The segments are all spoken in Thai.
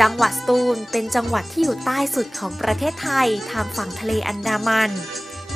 จังหวัดสตูลเป็นจังหวัดที่อยู่ใต้สุดของประเทศไทยทางฝั่งทะเลอันดามัน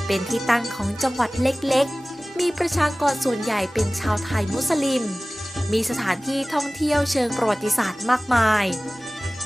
เป็นที่ตั้งของจังหวัดเล็กๆ มีประชากรส่วนใหญ่เป็นชาวไทยมุสลิม มีสถานที่ท่องเที่ยวเชิงประวัติศาสตร์มากมาย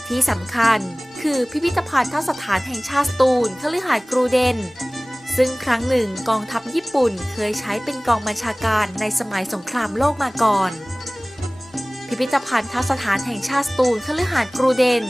ที่สำคัญคือพิพิธภัณฑ์สถานแห่งชาติสตูลคฤหาสน์กรูเดน ซึ่งครั้งหนึ่งกองทัพญี่ปุ่นเคยใช้เป็นกองบัญชาการในสมัยสงครามโลกมาก่อน พิพิธภัณฑ์สถานแห่งชาติสตูลคฤหาสน์กรูเดน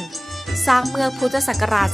สร้างเมื่อพุทธศักราช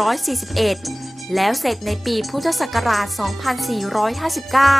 2441 แล้วเสร็จในปีพุทธศักราช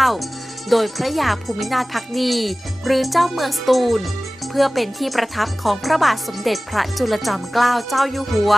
2459 โดยพระยาภูมินาถพักดี หรือเจ้าเมืองสตูล เพื่อเป็นที่ประทับของพระบาทสมเด็จพระจุลจอมเกล้าเจ้าอยู่หัว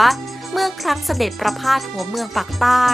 เมื่อครั้งเสด็จประพาสหัวเมืองปากใต้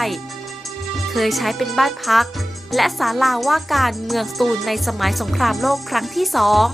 เคยใช้เป็นบ้านพัก และศาลาว่าการเมืองสตูลในสมัยสงครามโลกครั้งที่สอง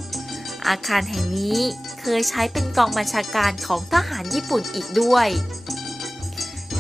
อาคารแห่งนี้เคยใช้เป็นกองบัญชาการของทหารญี่ปุ่นอีกด้วย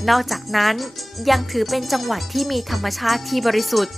นอกจากนั้นยังถือเป็นจังหวัดที่มีธรรมชาติที่บริสุทธิ์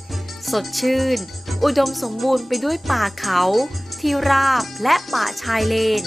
สดชื่น อุดมสมบูรณ์ไปด้วยป่าเขา ที่ราบและป่าชายเลน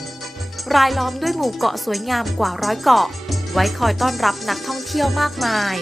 รายล้อมด้วยหมู่เกาะสวยงามกว่าร้อยเกาะ ไว้คอยต้อนรับนักท่องเที่ยวมากมาย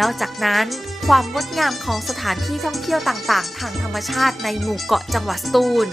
นอกจากนั้นความงดงามของสถานที่ท่องเที่ยวต่างๆ ทางธรรมชาติในหมู่เกาะจังหวัดสตูล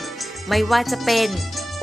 ไม่ว่าจะเป็น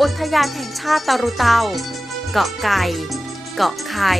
อุทยานแห่งชาติตารุเตา เกาะไก่ เกาะไข่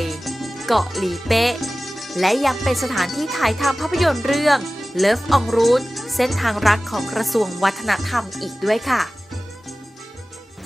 เกาะหลีเป๊ะ และยังเป็นสถานที่ถ่ายทำภาพยนตร์เรื่อง Love on Route เส้นทางรักของกระทรวงวัฒนธรรมอีกด้วยค่ะ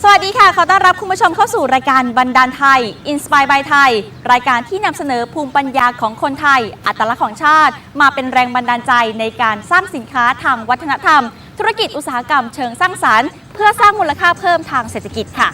สวัสดีค่ะ ขอต้อนรับคุณผู้ชมเข้าสู่รายการบันดาลไทย Inspire by ไทย รายการที่นำเสนอภูมิปัญญาของคนไทย อัตลักษณ์ของชาติ มาเป็นแรงบันดาลใจในการสร้างสินค้าทางวัฒนธรรม ธุรกิจอุตสาหกรรมเชิงสร้างสารรค์ เพื่อสร้างมูลค่าเพิ่มทางเศรษฐกิจค่ะ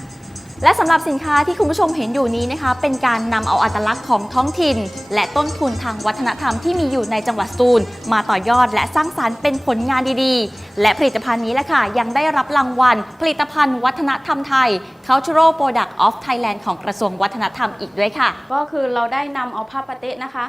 และสำหรับสินค้าที่คุณผู้ชมเห็นอยู่นี้นะคะ เป็นการนำเอาอัตลักษณ์ของท้องถิ่น และต้นทุนทางวัฒนธรรมที่มีอยู่ในจังหวัดสตูล มาต่อยอดและสร้างสารรค์เป็นผลงานดีๆ และผลิตภัณฑ์นี้แหละค่ะ ยังได้รับรางวัล ผลิตภัณฑ์วัฒนธรรมไทย Cultural Product of Thailand ของกระทรวงวัฒนธรรมอีกด้วยค่ะ ก็คือเราได้นำเอาผ้าปาเตะนะคะ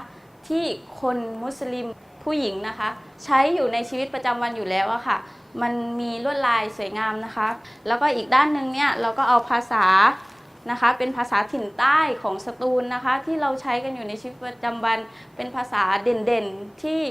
ที่คนมุสลิมผู้หญิงนะคะ ใช้อยู่ในชีวิตประจำวันอยู่แล้วอะค่ะ มันมีลวดลายสวยงามนะคะ แล้วก็อีกด้านหนึ่งเนี่ยเราก็เอาภาษานะคะ เป็นภาษาถิ่นใต้ของสตูลนะคะ ที่เราใช้กันอยู่ในชีวิตประจำวัน เป็นภาษาเด่นๆ ที่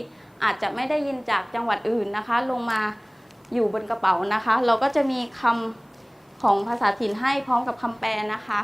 อาจจะไม่ได้ยินจากจังหวัดอื่นนะคะ ลงมาอยู่บนกระเป๋านะคะ เราก็จะมีคำของภาษาถิ่นให้พร้อมกับคำแปลนะคะ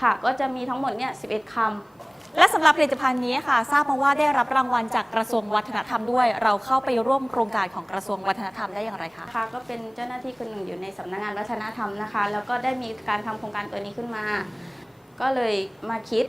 ค่ะ ก็จะมีทั้งหมดเนี่ย11คำ และสำหรับผลิตภัณฑ์นี้ค่ะทราบมาว่าได้รับรางวัลจากกระทรวงวัฒนธรรมด้วย เราเข้าไปร่วมโครงการของกระทรวงวัฒนธรรมได้อย่างไรคะ ค่ะก็เป็นเจ้าหน้าที่คนหนึ่งอยู่ในสำนักงานวัฒนธรรมนะคะ แล้วก็ได้มีการทำโครงการตัวนี้ขึ้นมา ก็เลยมาคิด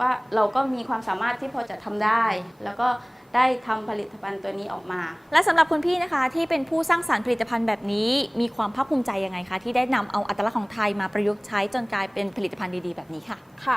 ว่าเราก็มีความสามารถที่พอจะทำได้ แล้วก็ได้ทำผลิตภัณฑ์ตัวนี้ออกมา และสำหรับคุณพี่นะคะ ที่เป็นผู้สร้างสารรค์ผลิตภัณฑ์แบบนี้ มีความภาคภูมิใจยังไงคะที่ได้นำเอาอัตลักษณ์ของไทยมาประยุกต์ใช้จนกลายเป็นผลิตภัณฑ์ดีๆแบบนี้ค่ะ ค่ะ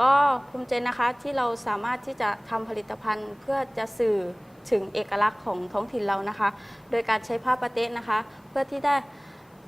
ก็ภูมิใจนะคะที่เราสามารถที่จะทำผลิตภัณฑ์ เพื่อจะสื่อถึงเอกลักษณ์ของท้องถิ่นเรานะคะ โดยการใช้ผ้าปาเต๊ะนะคะ เพื่อที่ได้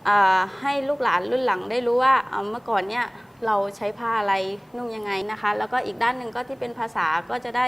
อ่าให้ลูกหลานรุ่นหลังได้รู้ว่าอ่าเมื่อก่อนเนี่ยเราใช้ผ้าอะไรนุ่งยังไงนะคะ แล้วก็อีกด้านหนึ่งก็ที่เป็นภาษาก็จะได้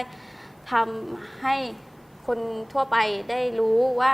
ทำให้คนทั่วไปได้รู้ว่า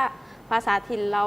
ภาษาถิ่นเรา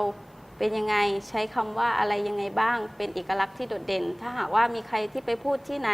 เป็นยังไงใช้คำว่าอะไรยังไงบ้าง เป็นเอกลักษณ์ที่โดดเด่น ถ้าหากว่ามีใครที่ไปพูดที่ไหน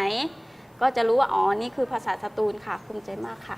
ก็จะรู้ว่าอ๋อนี่คือภาษาสตูลค่ะภูมิใจมากค่ะ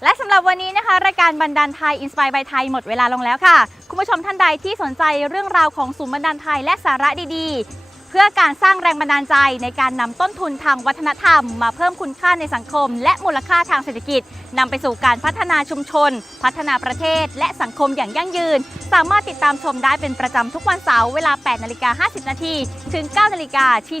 และสำหรับวันนี้นะคะ รายการบันดาลไทยอินสปายบายไทยหมดเวลาลงแล้วค่ะ คุณผู้ชมท่านใดที่สนใจเรื่องราวของศูนย์บันดาลไทยและสาระดีๆ พื่อการสร้างแรงบันดาลใจในการนำต้นทุนทางวัฒนธรรม มาเพิ่มคุณค่าในสังคม และมูลค่าทางเศรษฐกิจนำไปสู่การพัฒนาชุมชน พัฒนาประเทศ และสังคมอย่างยั่งยืน สามารถติดตามชมได้เป็นประจำทุกวันเสาร์เวลา 8 นาฬิกา 50 นาทีถึง 9 นาฬิกาที่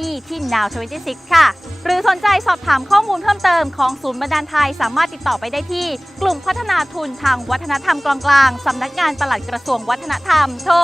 นี่ที่ Now 26 ค่ะ หรือสนใจสอบถามข้อมูลเพิ่มเติมของศูนย์บันดาลไทย สามารถติดต่อไปได้ที่ กลุ่มพัฒนาทุนทางวัฒนธรรมกลางๆสำนักงานปลัดกระทรวงวัฒนธรรม โทร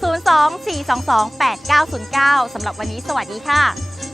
024228909สำหรับหรับวันนี้ สวัสดีค่ะ